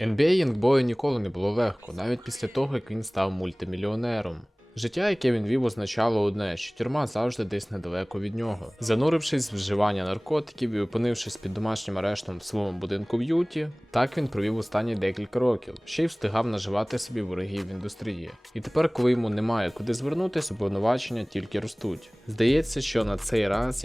NBA Youngboy ніколи не було легко, навіть після того, як він став мультимільйонером. Життя, яке він вів, означало одне, що тюрма завжди десь недалеко від нього. Занурившись в вживання наркотиків і опинившись під домашнім арештом в своєму будинку в Юті, так він провів останні декілька років, ще й встигав наживати собі ворогів в індустрії. І тепер, коли йому немає куди звернутися, обвинувачення тільки ростуть. Здається, що на цей раз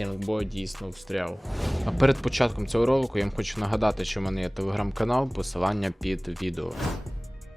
Youngboy дійсно встряв. А перед початком цього ролику я вам хочу нагадати, що в мене є телеграм-канал, посилання під відео.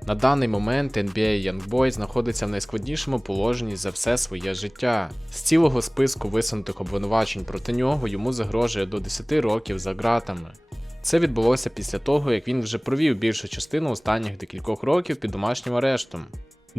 На даний момент NBA Youngboy знаходиться в найскладнішому положенні за все своє життя. З цілого списку висунутих обвинувачень проти нього йому загрожує до 10 років за ґратами. Це відбулося після того, як він вже провів більшу частину останніх декількох років під домашнім арештом.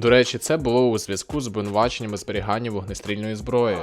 До речі, це було у зв'язку з обвинуваченнями зберігання вогнестрільної зброї.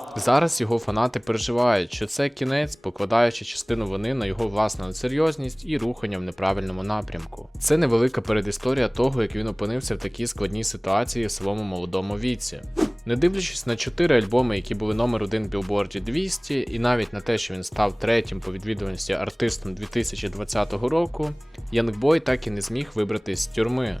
Зараз його фанати переживають, що це кінець, покладаючи частину вини на його власну несерйозність і рухання в неправильному напрямку. Це невелика передісторія того, як він опинився в такій складній ситуації в своєму молодому віці. Не дивлячись на чотири альбоми, які були номер один в білборді 200, і навіть на те, що він став третім по відвідуваності артистом 2020 року, Янгбой так і не зміг вибратись з тюрми.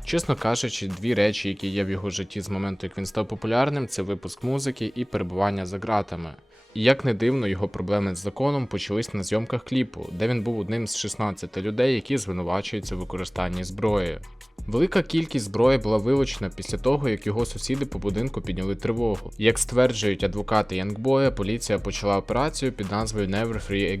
Чесно кажучи, дві речі, які є в його житті з моменту, як він став популярним, це випуск музики і перебування за ґратами. І як не дивно, його проблеми з законом почались на зйомках кліпу, де він був одним з 16 людей, які звинувачуються в використанні зброї. Велика кількість зброї була вилучена після того, як його сусіди по будинку підняли тривогу. Як стверджують адвокати Янгбоя, поліція почала операцію під назвою Never Free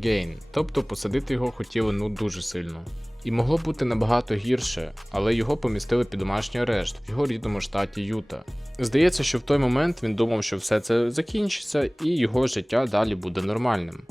Again, тобто посадити його хотіли ну дуже сильно. І могло бути набагато гірше, але його помістили під домашній арешт в його рідному штаті Юта. Здається, що в той момент він думав, що все це закінчиться і його життя далі буде нормальним.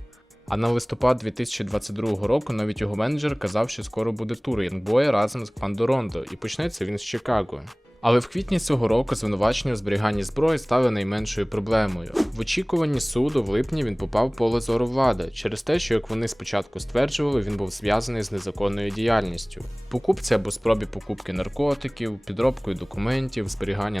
А на листопад 2022 року навіть його менеджер казав, що скоро буде тур Янгбоя разом з Пандорондо, і почнеться він з Чикаго. Але в квітні цього року звинувачення у зберіганні зброї стали найменшою проблемою. В очікуванні суду в липні він попав в поле зору влади через те, що як вони спочатку стверджували, він був зв'язаний з незаконною діяльністю, покупці або спробі покупки наркотиків, підробкою документів, зберігання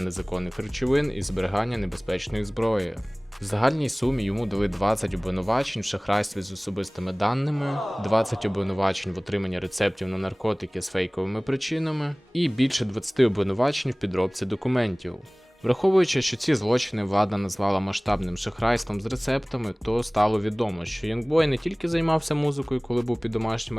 незаконних речовин і зберігання небезпечної зброї. В загальній сумі йому дали 20 обвинувачень в шахрайстві з особистими даними, 20 обвинувачень в отриманні рецептів на наркотики з фейковими причинами і більше 20 обвинувачень в підробці документів. Враховуючи, що ці злочини влада назвала масштабним шахрайством з рецептами, то стало відомо, що Янгбой не тільки займався музикою, коли був під домашнім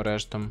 арештом,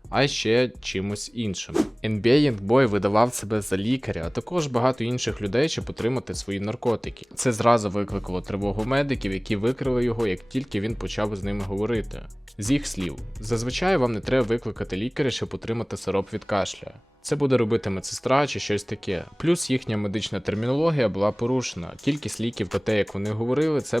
а ще чимось іншим. NBA Youngboy видавав себе за лікаря, а також багато інших людей, щоб отримати свої наркотики. Це зразу викликало тривогу медиків, які викрили його, як тільки він почав з ними говорити. З їх слів, зазвичай вам не треба викликати лікаря, щоб отримати сироп від кашля. Це буде робити медсестра чи щось таке. Плюс їхня медична термінологія була порушена. Кількість ліків та те, як вони говорили, це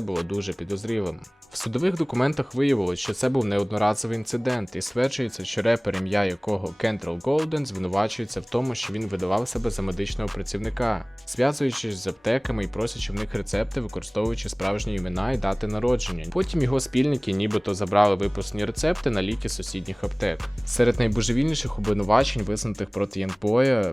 було дуже підозрілим. В судових документах виявилось, що це був неодноразовий інцидент, і стверджується, що репер, ім'я якого Кентрел Голден звинувачується в тому, що він видавав себе за медичного працівника, зв'язуючись з аптеками і просячи в них рецепти, використовуючи справжні імена і дати народження. Потім його спільники нібито забрали випускні рецепти на ліки сусідніх аптек. Серед найбожевільніших обвинувачень, висунутих проти Янбоя,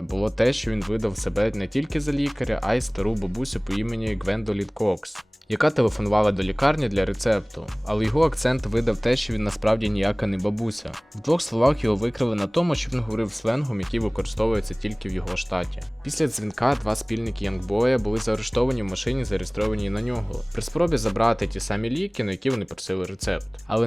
було те, що він видав себе не тільки за лікаря, а й стару бабусю по імені Гвендолін Кокс. Яка телефонувала до лікарні для рецепту, але його акцент видав те, що він насправді ніяка не бабуся. В двох словах його викрили на тому, що він говорив сленгом, який використовується тільки в його штаті. Після дзвінка два спільники Янгбоя були заарештовані в машині, зареєстрованій на нього, при спробі забрати ті самі ліки, на які вони просили рецепт. Але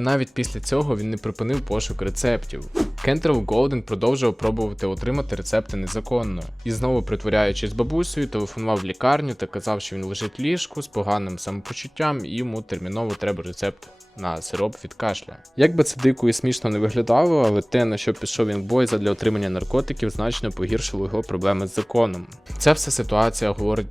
навіть після цього він не припинив пошук рецептів. Кентрел Голден продовжував пробувати отримати рецепти незаконно і знову притворяючись бабусею, телефонував в лікарню та казав, що він лежить в ліжку з поганим самопочуттям і йому терміново треба рецепт на сироп від кашля. Як би це дико і смішно не виглядало, але те, на що пішов він бой задля отримання наркотиків, значно погіршило його проблеми з законом. Ця вся ситуація говорить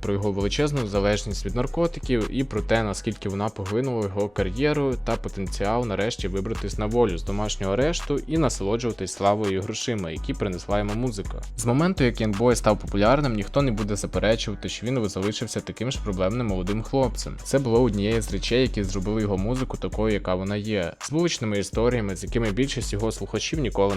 про його величезну залежність від наркотиків і про те, наскільки вона поглинула його кар'єру та потенціал нарешті вибратись на волю з домашнього арешту і насолоджуватись славою і грошима, які принесла йому музика. З моменту, як Янбой став популярним, ніхто не буде заперечувати, що він залишився таким ж проблемним молодим хлопцем. Це було однією з речей, які зробили його музику такою, яка вона є, з вуличними історіями, з якими більшість його слухачів ніколи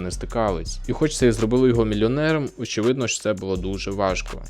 не стикались. І хоч це і зробило його мільйонером, очевидно, що це було дуже важко.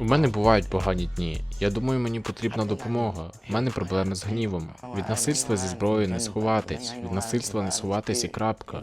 У мене бувають погані дні. Я думаю, мені потрібна допомога. У мене проблеми з гнівом. Від насильства зі зброєю не сховатись, від насильства не сховатись і крапка.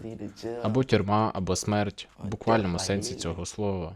Або тюрма, або смерть, в буквальному сенсі цього слова.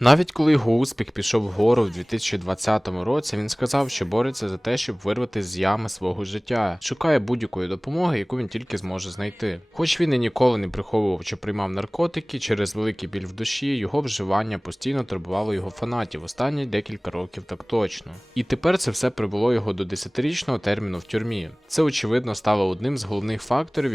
Навіть коли його успіх пішов вгору в 2020 році, він сказав, що бореться за те, щоб вирвати з ями свого життя, шукає будь-якої допомоги, яку він тільки зможе знайти. Хоч він і ніколи не приховував, що приймав наркотики, через великий біль в душі його вживання постійно турбувало його фанатів останні декілька років так точно. І тепер це все привело його до 10-річного терміну в тюрмі. Це очевидно стало одним з головних факторів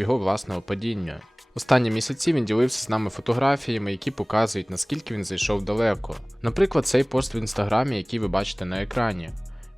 його власного падіння. Останні місяці він ділився з нами фотографіями, які показують, наскільки він зайшов далеко. Наприклад, цей пост в інстаграмі, який ви бачите на екрані.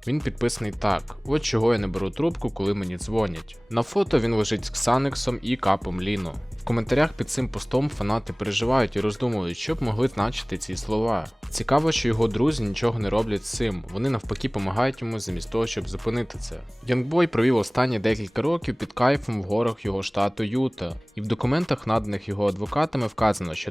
Він підписаний так: от чого я не беру трубку, коли мені дзвонять. На фото він лежить з Ксанексом і капом Ліну. Коментарях під цим постом фанати переживають і роздумують, що б могли значити ці слова. Цікаво, що його друзі нічого не роблять з цим, вони навпаки допомагають йому замість того, щоб зупинити це. Янгбой провів останні декілька років під кайфом в горах його штату Юта, і в документах, наданих його адвокатами, вказано, що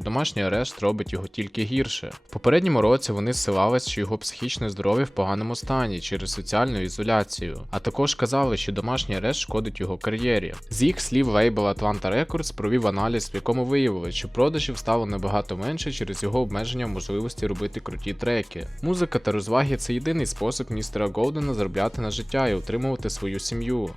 домашній арешт робить його тільки гірше. В попередньому році вони зсилались, що його психічне здоров'я в поганому стані через соціальну ізоляцію, а також казали, що домашній арешт шкодить його кар'єрі. З їх слів лейбл Atlanta Records провів аналіз, в якому виявили, що продажів стало набагато менше через його обмеження в можливості робити круті треки. Музика та розваги це єдиний спосіб містера Голдена заробляти на життя і утримувати свою сім'ю,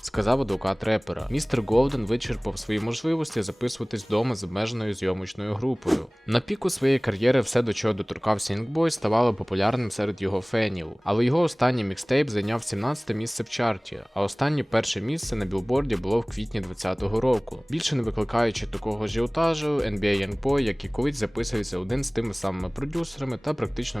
сказав адвокат репера. Містер Голден вичерпав свої можливості записуватись вдома з обмеженою зйомочною групою. На піку своєї кар'єри все, до чого доторкався Інгбой, ставало популярним серед його фенів, але його останній мікстейп зайняв 17 місце в чарті, а останнє перше місце на білборді було в квітні 2020 року. Більше не викликаючи такого ажіотажу, NBA Youngboy, як і колись записується один з тими самими продюсерами та практично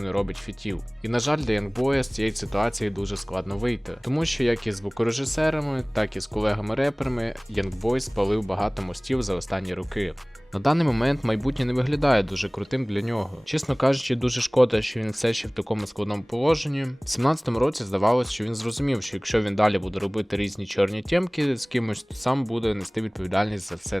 не робить фітів. І на жаль, для Youngboy з цієї ситуації дуже складно вийти, тому що як і з звукорежисерами, так і з колегами-реперами Youngboy спалив багато мостів за останні роки. На даний момент майбутнє не виглядає дуже крутим для нього. Чесно кажучи, дуже шкода, що він все ще в такому складному положенні. В 17-му році здавалось, що він зрозумів, що якщо він далі буде робити різні чорні тємки з кимось, то сам буде нести відповідальність за все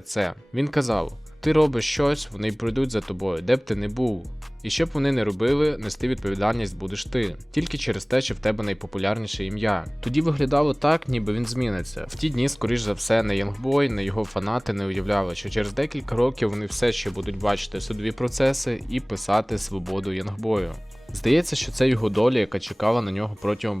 це. Він казав: ти робиш щось, вони прийдуть за тобою, де б ти не був. І щоб вони не робили, нести відповідальність будеш ти, тільки через те, що в тебе найпопулярніше ім'я. Тоді виглядало так, ніби він зміниться. В ті дні, скоріш за все, не Янгбой, не його фанати не уявляли, що через декілька років вони все ще будуть бачити судові процеси і писати свободу Янгбою. Здається, що це його доля, яка чекала на нього протягом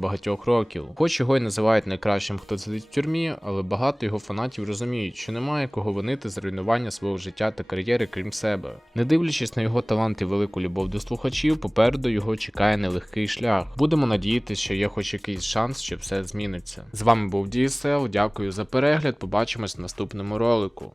багатьох років. Хоч його й називають найкращим, хто сидить в тюрмі, але багато його фанатів розуміють, що немає кого винити за руйнування свого життя та кар'єри, крім себе. Не дивлячись на його талант і велику любов до слухачів, попереду його чекає нелегкий шлях. Будемо надіятися, що є хоч якийсь шанс, що все зміниться. З вами був DSL, дякую за перегляд. Побачимось в наступному ролику.